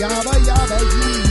Yaba Yaba Yee.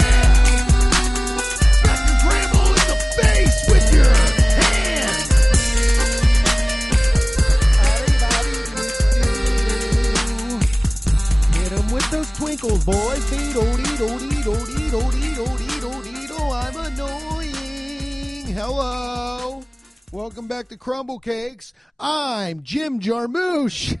Welcome back to Crumble Cakes. I'm Jim Jarmusch.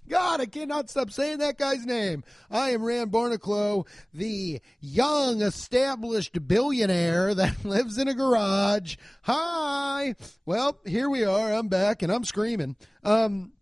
God, I cannot stop saying that guy's name. I am Rand Barnacle, the young established billionaire that lives in a garage. Hi. Well, here we are. I'm back and I'm screaming. Um,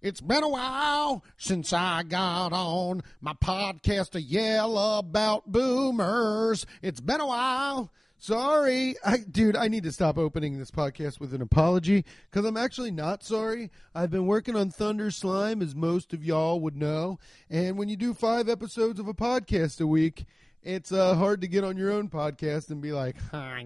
it's been a while since I got on my podcast to yell about boomers. It's been a while. Sorry, I, dude. I need to stop opening this podcast with an apology because I'm actually not sorry. I've been working on Thunder Slime, as most of y'all would know, and when you do five episodes of a podcast a week, it's uh, hard to get on your own podcast and be like, Hi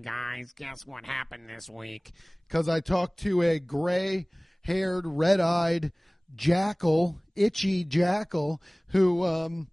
guys, guess what happened this week? because I talked to a gray-haired, red-eyed jackal, itchy jackal, who um,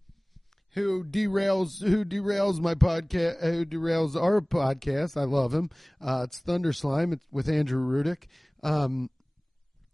who derails who derails my podcast, who derails our podcast. I love him. Uh, it's Thunder Slime. It's with Andrew Rudick. Um,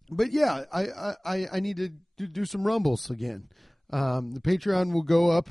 but yeah, I, I- I need to do, do some rumbles again. Um, the Patreon will go up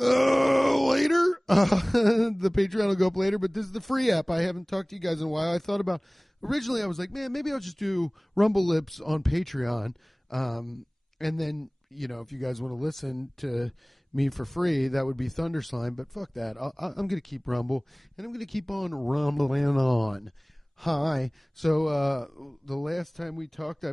uh, later. Uh, the Patreon will go up later, but this is the free app. I haven't talked to you guys in a while. I thought about originally. I was like, man, maybe I'll just do Rumble Lips on Patreon, um, and then you know, if you guys want to listen to me for free, that would be Thunder Slime. But fuck that. I'll, I'm going to keep Rumble, and I'm going to keep on rumbling on. Hi. So uh, the last time we talked, I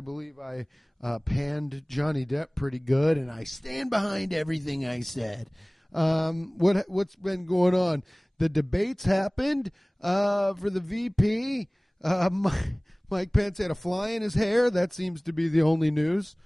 believe I uh, panned Johnny Depp pretty good, and I stand behind everything I said. Um, what what's been going on? The debates happened uh, for the VP. Uh, Mike Pence had a fly in his hair. That seems to be the only news.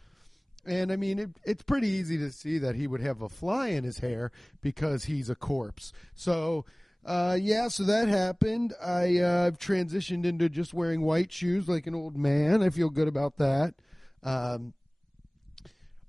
And I mean, it, it's pretty easy to see that he would have a fly in his hair because he's a corpse. So, uh, yeah, so that happened. I, uh, I've transitioned into just wearing white shoes like an old man. I feel good about that. Um,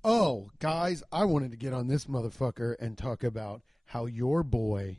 oh, guys, I wanted to get on this motherfucker and talk about how your boy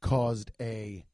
caused a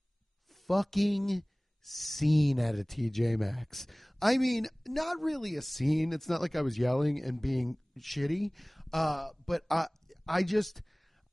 fucking scene at a TJ Maxx. I mean, not really a scene. It's not like I was yelling and being shitty. Uh, but I, I just,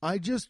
I just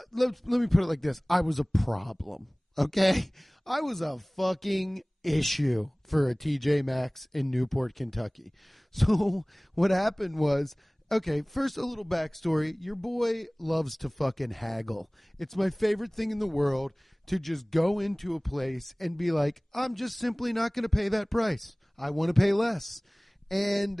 let let me put it like this: I was a problem. Okay, I was a fucking issue for a TJ Maxx in Newport, Kentucky. So what happened was. Okay, first a little backstory. Your boy loves to fucking haggle. It's my favorite thing in the world to just go into a place and be like, I'm just simply not going to pay that price. I want to pay less. And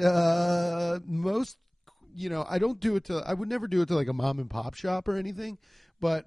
uh, most, you know, I don't do it to, I would never do it to like a mom and pop shop or anything, but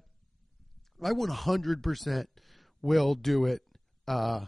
I 100% will do it uh,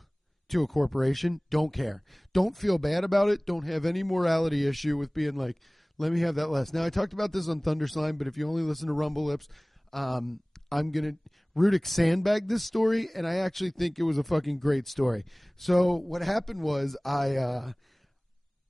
to a corporation. Don't care. Don't feel bad about it. Don't have any morality issue with being like, let me have that last. Now, I talked about this on Thunder Slime, but if you only listen to Rumble Lips, um, I'm to. Rudick sandbagged this story, and I actually think it was a fucking great story. So, what happened was I. Uh,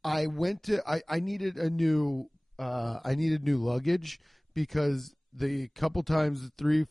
I went to I, I needed a new uh, I needed new luggage because the couple times three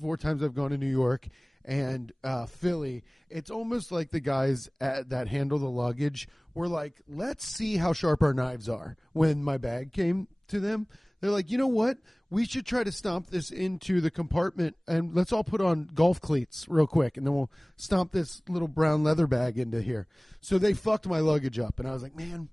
four times I've gone to New York and uh, Philly it's almost like the guys at, that handle the luggage were like let's see how sharp our knives are. When my bag came to them they're like you know what? We should try to stomp this into the compartment and let's all put on golf cleats real quick and then we'll stomp this little brown leather bag into here. So they fucked my luggage up and i was like man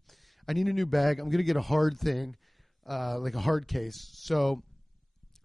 i need a new bag. I'm gonna get a hard thing uh, like a hard case. So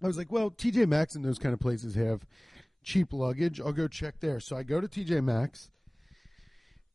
i was like well tj maxx and those kind of places have cheap luggage. I'll go check there. So i go to tj maxx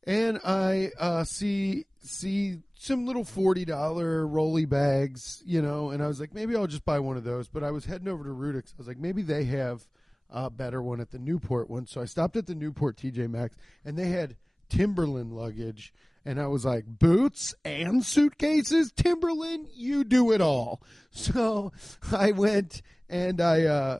and I uh, see see some little forty dollar rolly bags, you know, and I was like, maybe I'll just buy one of those. But I was heading over to Rudick's. I was like, maybe they have a better one at the Newport one. So I stopped at the Newport TJ Maxx, and they had Timberland luggage. And I was like, boots and suitcases, Timberland, you do it all. So I went and I uh,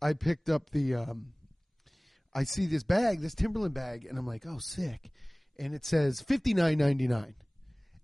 I picked up the um, I see this bag, this Timberland bag, and I'm like, oh, sick. And it says fifty nine ninety nine.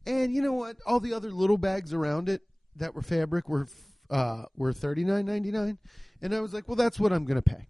And you know what? All the other little bags around it that were fabric were uh, were thirty nine ninety nine. And I was like, well, that's what I'm going to pay.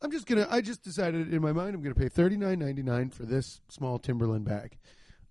I'm just gonna. I just decided in my mind I'm going to pay thirty nine ninety nine for this small Timberland bag.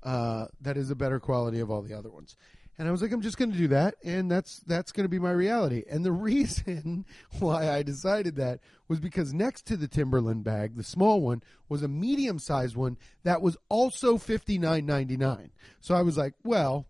Uh, that is a better quality of all the other ones. And I was like, I'm just going to do that, and that's that's going to be my reality. And the reason why I decided that was because next to the Timberland bag, the small one, was a medium sized one that was also fifty nine ninety nine. So I was like, well,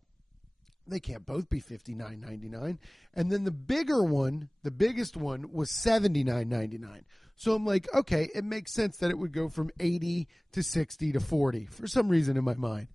they can't both be fifty nine ninety nine. And then the bigger one, the biggest one, was seventy nine ninety nine. So I'm like, okay, it makes sense that it would go from eighty to sixty to forty for some reason in my mind.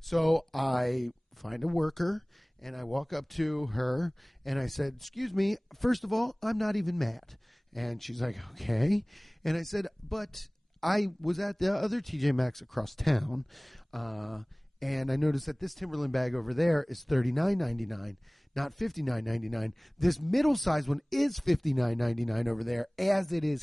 So I find a worker and I walk up to her and I said, Excuse me, first of all, I'm not even mad. And she's like, Okay. And I said, But I was at the other TJ Maxx across town, uh, and I noticed that this Timberland bag over there is thirty nine ninety nine, not fifty nine ninety nine. This middle size one is fifty nine ninety nine over there, as it is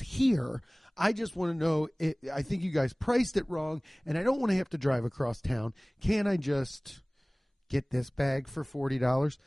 here. I just want to know. It, I think you guys priced it wrong, and I don't want to have to drive across town. Can I just get this bag for forty dollars?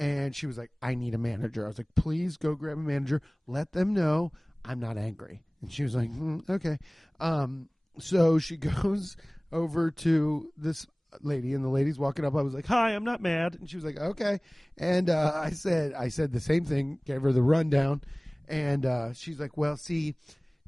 And she was like, I need a manager. I was like, please go grab a manager. Let them know I'm not angry. And she was like, "Hmm, okay. Um, so she goes over to this lady, and the lady's walking up. I was like, hi, I'm not mad. And she was like, okay. And uh, I said, I said the same thing, gave her the rundown. And uh, she's like, well, see,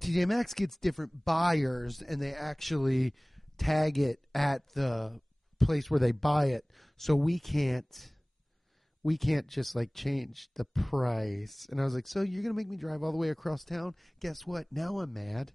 TJ Maxx gets different buyers, and they actually tag it at the place where they buy it. So we can't we can't just like change the price. And I was like, so you're going to make me drive all the way across town? Guess what? Now I'm mad.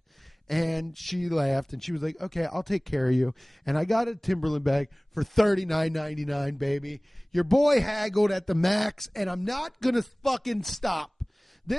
And she laughed and she was like, okay, I'll take care of you. And I got a Timberland bag for thirty nine ninety nine, baby. Your boy haggled at the max, and I'm not going to fucking stop.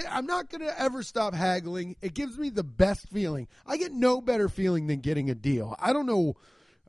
I'm not going to ever stop haggling. It gives me the best feeling. I get no better feeling than getting a deal. I don't know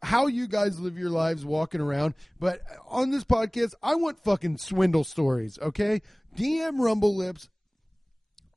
how you guys live your lives walking around, but on this podcast, I want fucking swindle stories, okay? DM Rumble Lips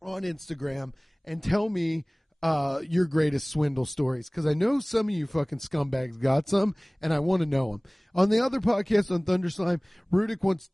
on Instagram and tell me uh, your greatest swindle stories because I know some of you fucking scumbags got some, and I want to know them. On the other podcast on Thunderslime, Rudick wants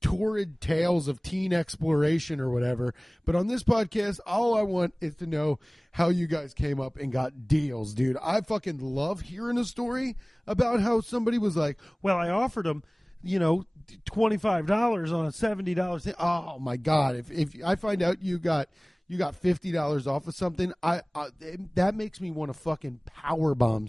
torrid tales of teen exploration or whatever. But on this podcast, all I want is to know how you guys came up and got deals, dude. I fucking love hearing a story about how somebody was like, "Well, I offered them." You know, twenty five dollars on a seventy dollars thing. Oh my god! If if I find out you got you got fifty dollars off of something, I, I that makes me want to fucking power bomb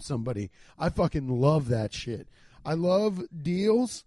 somebody. I fucking love that shit. I love deals.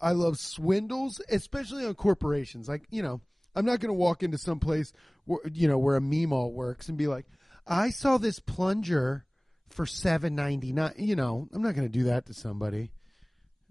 I love swindles, especially on corporations. Like you know, I'm not going to walk into some place where you know where a Meemaw works and be like, I saw this plunger for seven ninety nine. You know, I'm not going to do that to somebody.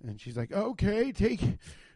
And she's like, okay, take.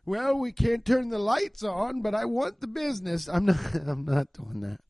Well, we can't turn the lights on, but I want the business. I'm not. I'm not doing that.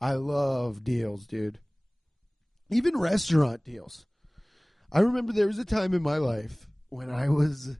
I love deals, dude. Even restaurant deals. I remember there was a time in my life when I was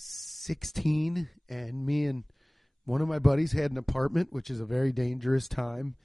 16 and me and one of my buddies had an apartment, which is a very dangerous time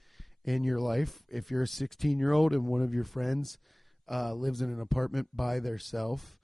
in your life. If you're a 16 year old and one of your friends uh, lives in an apartment by theirself,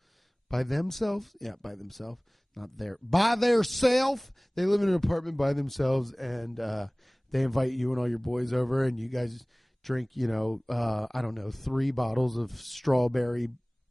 by themselves, yeah, by themselves, not there, by their self. They live in an apartment by themselves, and uh, they invite you and all your boys over, and you guys drink, you know, uh, I don't know, three bottles of strawberry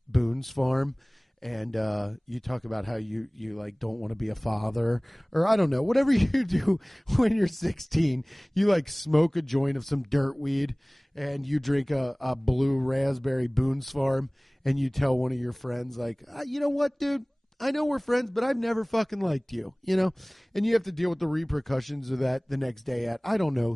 Boone's Farm and uh, you talk about how you you like don't want to be a father or I don't know whatever you do when you're 16 you like smoke a joint of some dirt weed and you drink a, a blue raspberry Boone's Farm and you tell one of your friends like uh, you know what dude? I know we're friends but I've never fucking liked you you know? And you have to deal with the repercussions of that the next day at I don't know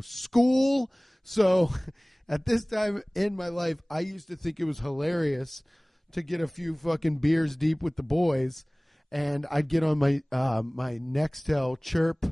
school. So at this time in my life I used to think it was hilarious to get a few fucking beers deep with the boys, and I'd get on my uh, my Nextel Chirp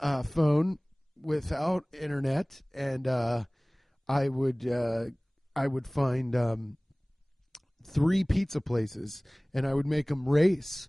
uh, phone without internet, and uh, I would uh, I would find um, three pizza places, and I would make them race.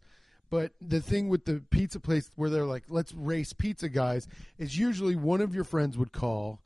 But the thing with the pizza place where they're like, "Let's race pizza guys," is usually one of your friends would call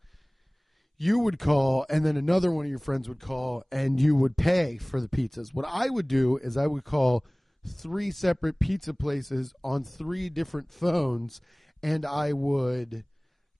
you would call and then another one of your friends would call and you would pay for the pizzas. What I would do is I would call three separate pizza places on three different phones and I would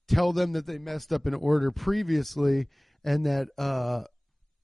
tell them that they messed up an order previously and that uh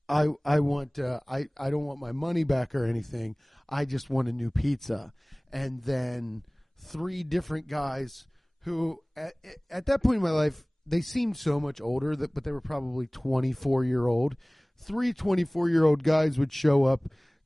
I I want uh, I I don't want my money back or anything. I just want a new pizza. And then three different guys who at, at that point in my life they seemed so much older that but they were probably 24 year old. Three 24 year old guys would show up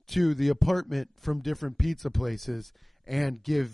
to the apartment from different pizza places and give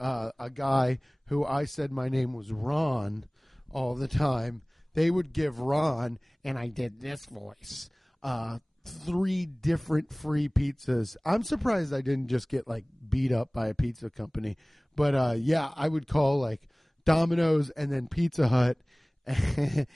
uh, a guy who I said my name was Ron all the time. They would give Ron, and I did this voice, uh, three different free pizzas. I'm surprised I didn't just get like beat up by a pizza company. But uh, yeah, I would call like Domino's and then Pizza Hut and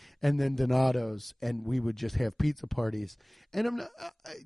then Donato's, and we would just have pizza parties. And I'm not,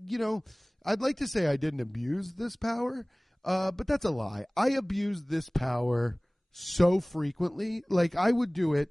you know, I'd like to say I didn't abuse this power, uh, but that's a lie. I abused this power so frequently. Like I would do it.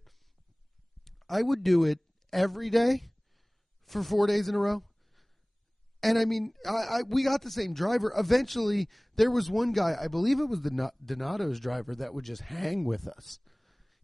I would do it every day for four days in a row. And I mean, I, I, we got the same driver. Eventually, there was one guy, I believe it was the Donato's driver, that would just hang with us.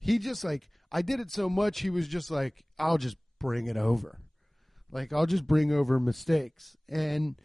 He just like, I did it so much, he was just like, I'll just bring it over. Like, I'll just bring over mistakes. And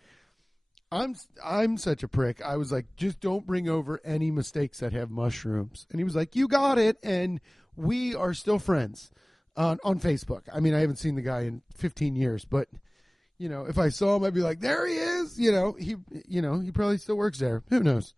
I'm I'm such a prick. I was like, just don't bring over any mistakes that have mushrooms. And he was like, you got it. And we are still friends on on Facebook. I mean, I haven't seen the guy in 15 years, but you know, if I saw him, I'd be like, there he is. You know, he you know he probably still works there. Who knows?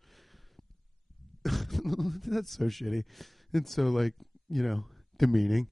That's so shitty. It's so like you know demeaning.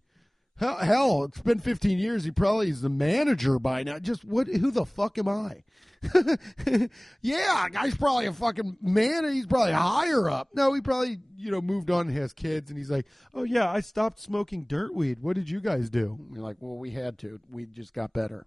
Hell, hell, it's been 15 years. He probably is the manager by now. Just what? Who the fuck am I? yeah, guy's probably a fucking man. He's probably higher up. No, he probably you know moved on and has kids, and he's like, oh yeah, I stopped smoking dirt weed. What did you guys do? And you're like, well, we had to. We just got better.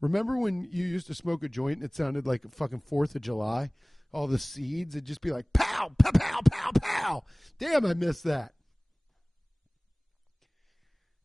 Remember when you used to smoke a joint and it sounded like a fucking Fourth of July? All the seeds, it'd just be like pow, pow, pow, pow. Damn, I miss that.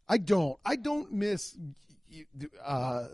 I don't. I don't miss. Uh,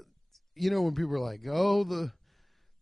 you know when people are like, "Oh, the,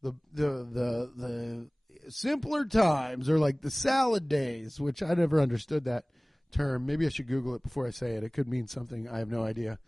the, the, the, the simpler times," or like the salad days, which I never understood that term. Maybe I should Google it before I say it. It could mean something. I have no idea.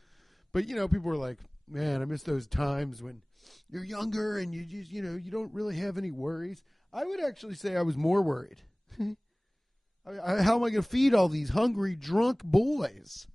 But you know, people were like, "Man, I miss those times when you're younger and you just, you know, you don't really have any worries." I would actually say I was more worried. I, how am I going to feed all these hungry, drunk boys?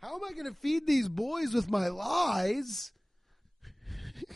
How am I going to feed these boys with my lies?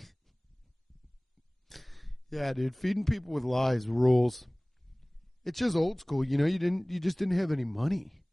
yeah, dude, feeding people with lies rules. It's just old school, you know. You didn't, you just didn't have any money.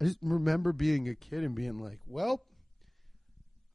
I just remember being a kid and being like, "Well,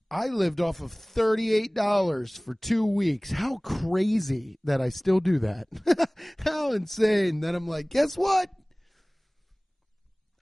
I lived off of $38 for two weeks. How crazy that I still do that. How insane that I'm like, guess what?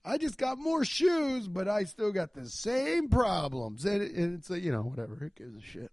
I just got more shoes, but I still got the same problems. And, and it's, a, you know, whatever. Who gives a shit?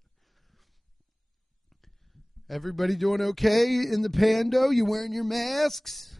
Everybody doing okay in the Pando? You wearing your masks?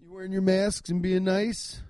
You wearing your masks and being nice?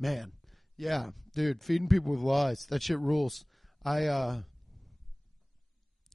Man, yeah, dude, feeding people with lies. That shit rules. I uh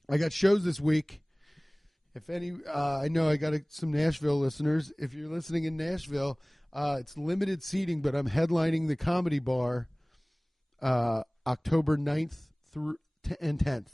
I got shows this week. If any uh, I know I got a, some Nashville listeners. If you're listening in Nashville, uh, it's limited seating, but I'm headlining the comedy bar uh, October 9th through t- and 10th.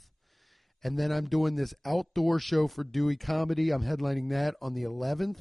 And then I'm doing this outdoor show for Dewey Comedy. I'm headlining that on the 11th.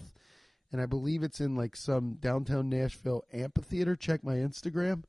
And I believe it's in like some downtown Nashville amphitheater. Check my Instagram.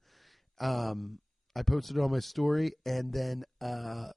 Um, I posted it on my story, and then uh,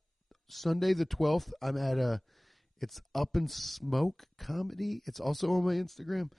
Sunday the twelfth, I'm at a. It's Up and Smoke comedy. It's also on my Instagram.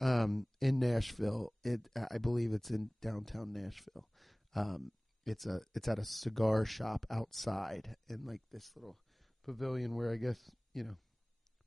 Um, in Nashville, it I believe it's in downtown Nashville. Um, it's a it's at a cigar shop outside in like this little pavilion where I guess you know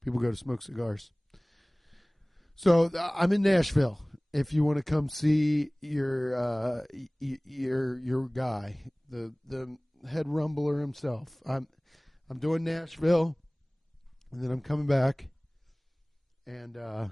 people go to smoke cigars. So uh, I'm in Nashville. If you want to come see your uh, your your guy, the the head rumbler himself, I'm I'm doing Nashville, and then I'm coming back, and uh,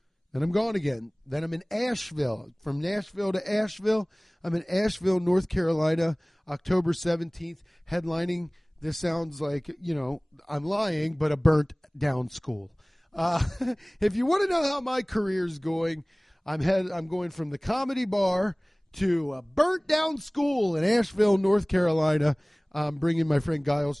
then I'm gone again. Then I'm in Asheville. From Nashville to Asheville, I'm in Asheville, North Carolina, October 17th, headlining. This sounds like you know I'm lying, but a burnt down school. Uh, if you want to know how my career is going, I'm head. I'm going from the comedy bar to a burnt down school in Asheville, North Carolina. I'm bringing my friend Giles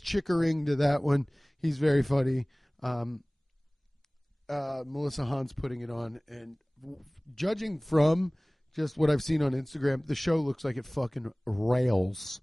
Chickering to that one. He's very funny. Um, uh, Melissa Hahn's putting it on, and judging from just what I've seen on Instagram, the show looks like it fucking rails.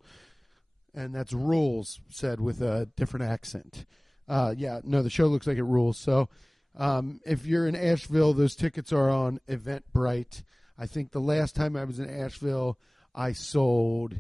And that's rules said with a different accent. Uh, yeah, no, the show looks like it rules. So um, if you're in Asheville, those tickets are on Eventbrite. I think the last time I was in Asheville, I sold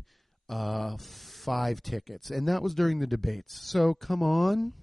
uh, five tickets, and that was during the debates. So come on.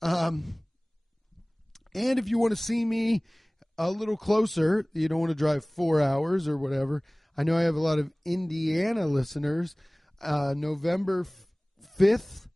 Um, and if you want to see me a little closer, you don't want to drive four hours or whatever. I know I have a lot of Indiana listeners. Uh, November 5th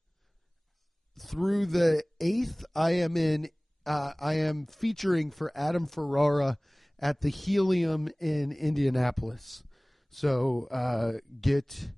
through the 8th, I am in. Uh, I am featuring for Adam Ferrara at the Helium in Indianapolis. So uh, get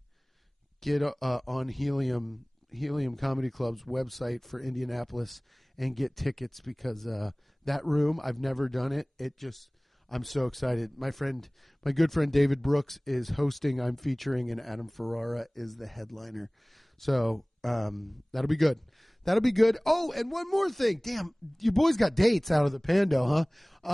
get uh, on Helium Helium Comedy Club's website for Indianapolis and get tickets because uh, that room I've never done it. It just I'm so excited. My friend, my good friend David Brooks is hosting. I'm featuring, and Adam Ferrara is the headliner. So um, that'll be good. That'll be good. Oh, and one more thing. Damn, you boys got dates out of the Pando, huh?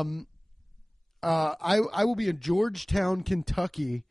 Um, uh, I I will be in Georgetown, Kentucky.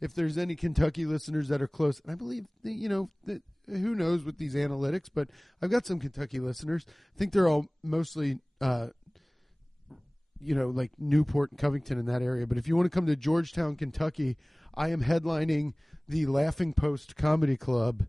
If there's any Kentucky listeners that are close, and I believe that, you know that who knows with these analytics, but I've got some Kentucky listeners. I think they're all mostly, uh, you know, like Newport and Covington in that area. But if you want to come to Georgetown, Kentucky, I am headlining the Laughing Post Comedy Club,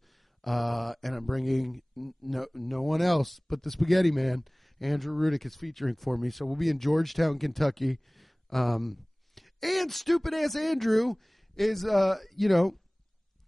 uh, and I'm bringing no no one else but the Spaghetti Man. Andrew Rudick is featuring for me, so we'll be in Georgetown, Kentucky. Um, and stupid ass Andrew is, uh, you know,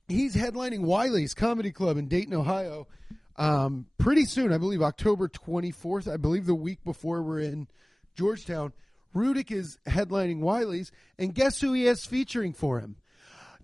he's headlining Wiley's Comedy Club in Dayton, Ohio. Um, pretty soon, I believe October 24th. I believe the week before we're in Georgetown. Rudick is headlining Wiley's, and guess who he has featuring for him?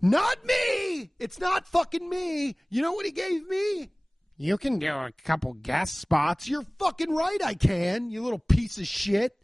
Not me! It's not fucking me! You know what he gave me? You can do a couple guest spots. You're fucking right, I can, you little piece of shit.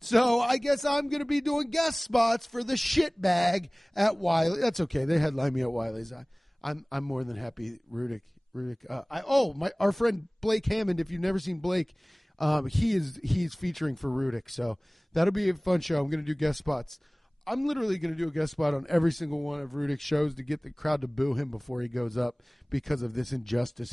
So I guess I'm going to be doing guest spots for the shit bag at Wiley. That's okay. They headline me at Wiley's. I, I'm I'm more than happy. Rudick, Rudick. Uh, I oh my our friend Blake Hammond. If you've never seen Blake, um, he is he's featuring for Rudick. So that'll be a fun show. I'm going to do guest spots. I'm literally going to do a guest spot on every single one of Rudick's shows to get the crowd to boo him before he goes up because of this injustice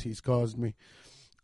he's caused me.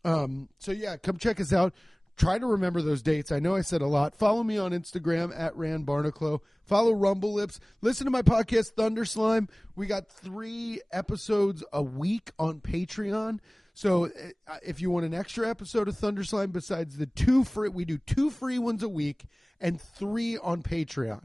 Um, so yeah, come check us out. Try to remember those dates. I know I said a lot. Follow me on Instagram at Rand Barnaclo. Follow Rumble Lips. Listen to my podcast Thunder Slime. We got three episodes a week on Patreon. So uh, if you want an extra episode of Thunder Slime besides the two free, we do two free ones a week and three on Patreon.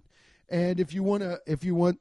And if you want to, if you want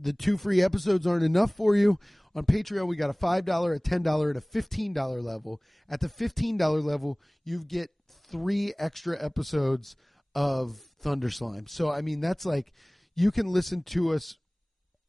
the two free episodes aren't enough for you, on Patreon we got a $5, a $10, and a $15 level. At the $15 level, you get three extra episodes of Thunder Slime. So, I mean, that's like you can listen to us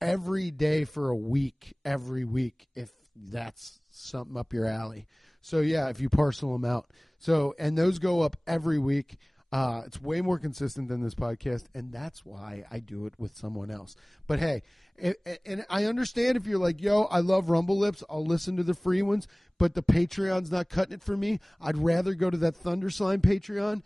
every day for a week, every week, if that's something up your alley. So, yeah, if you parcel them out. So, and those go up every week. Uh, it's way more consistent than this podcast, and that's why I do it with someone else. But hey, and, and I understand if you're like, yo, I love Rumble Lips, I'll listen to the free ones, but the Patreon's not cutting it for me. I'd rather go to that Thunder Slime Patreon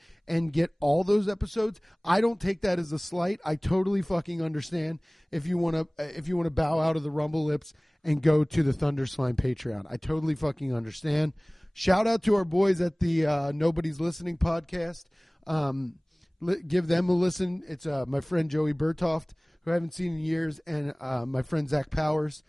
and get all those episodes. I don't take that as a slight. I totally fucking understand if you want to if you want to bow out of the Rumble Lips and go to the Thunder Slime Patreon. I totally fucking understand. Shout out to our boys at the uh, Nobody's Listening podcast. Um, li- give them a listen. It's uh, my friend Joey Bertoft, who I haven't seen in years, and uh, my friend Zach Powers.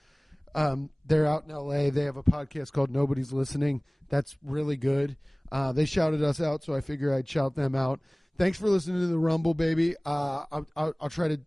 Um, they're out in LA. They have a podcast called Nobody's Listening. That's really good. Uh, they shouted us out, so I figure I'd shout them out. Thanks for listening to the Rumble, baby. Uh, I'll, I'll, I'll try to,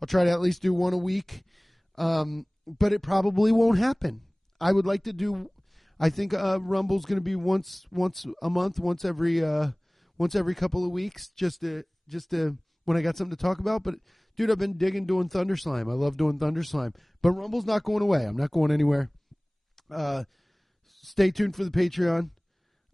I'll try to at least do one a week, um, but it probably won't happen. I would like to do. I think uh, Rumble's going to be once once a month, once every uh, once every couple of weeks, just to just to when I got something to talk about. But dude, I've been digging doing Thunder Slime. I love doing Thunder Slime. But Rumble's not going away. I'm not going anywhere. Uh, stay tuned for the Patreon.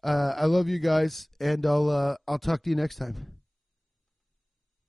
Uh, I love you guys, and I'll uh, I'll talk to you next time.